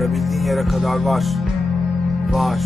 Varabildiğin yere kadar var. Var.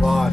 Var.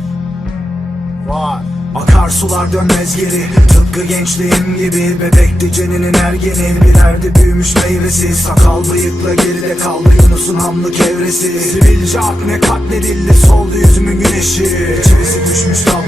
Var. Akarsular dönmez geri Tıpkı gençliğim gibi Bebekti ceninin ergeni Birerdi büyümüş meyvesi Sakal bıyıkla geride kaldı Yunus'un hamlık evresi Sivilce akne katledildi Soldu yüzümün güneşi Çivisi düşmüş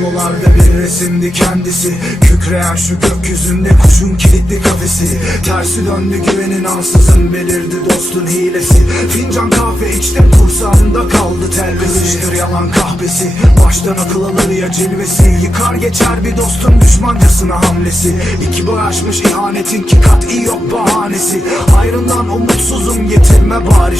tablolarda bir resimdi kendisi. Kükreyen şu gökyüzünde kuşun kilitli kafesi. Tersi döndü güvenin ansızın belirdi dostun hilesi. Fincan kahve içtim kursağımda kaldı tel Kızıştır yalan kahvesi. Baştan akıl alır ya cilvesi. Yıkar geçer bir dostun düşmancasına hamlesi. İki boy aşmış ihanetin ki kat'i yok bahanesi. Hayrından umutsuzum getirme bari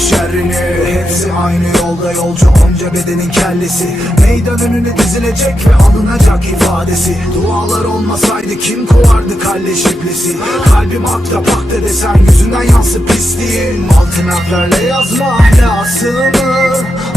şerrini. Hepsi aynı yolda yolcu onca bedenin kellesi. Meydan önüne dizilecek ve alınacak ifadesi. Dualar olmasaydı kim kovardı kalleş iblisi Kalbim akta pakta desen yüzünden yansı pisliğin. Altın harflerle yazma ahlasımı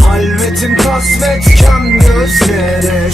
Halvetim kasvetken gözlere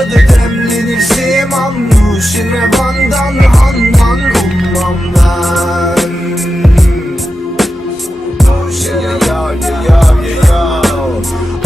patladı demlenir siman Nuşin revandan handan ummam ben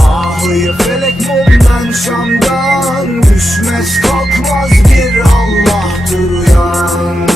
Ahıyı felek mumdan şamdan. Düşmez kalkmaz bir Allah'tır uyan.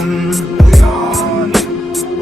Uyan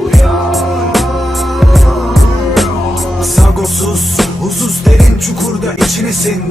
Uyan. Derin çukurda içinisin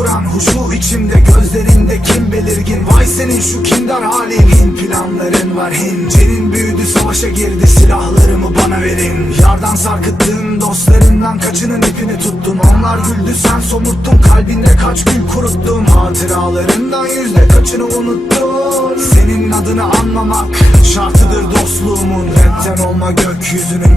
kuran huşu içimde gözlerinde kim belirgin? Vay senin şu kindar halin. Hin planların var hin. Cenin büyüdü savaşa girdi silahlarımı bana verin Yardan sarkıttığın dostlarından kaçının ipini tuttun. Onlar güldü sen somurttun kalbinde kaç gül kuruttun. Hatıralarından yüzde kaçını unuttun? Senin adını anlamak şartıdır dostluğumun. Rapten olma gökyüzünün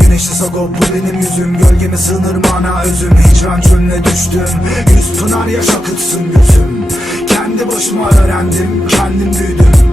güneşli sago bu benim yüzüm. Gölgeme sığınır mana özüm Hicran çölüne düştüm. Yüz pınar yaş akıtsın gözüm. Kendi başıma öğrendim kendim büyüdüm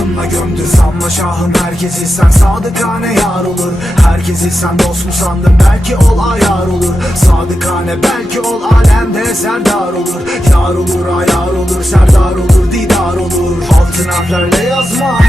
Dudaklarımla gömdüm Sanma şahım herkesi sen sadıkane yar olur. Herkesi sen dost mu sandın? Belki ol ayar olur. Sadıkane belki ol. Alemde serdar olur. Yar olur ayar olur. Serdar olur didar olur. Altın harflerle yazma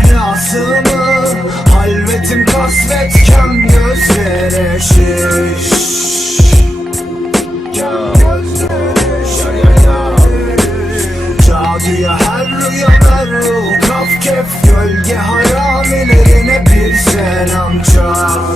God.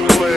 away.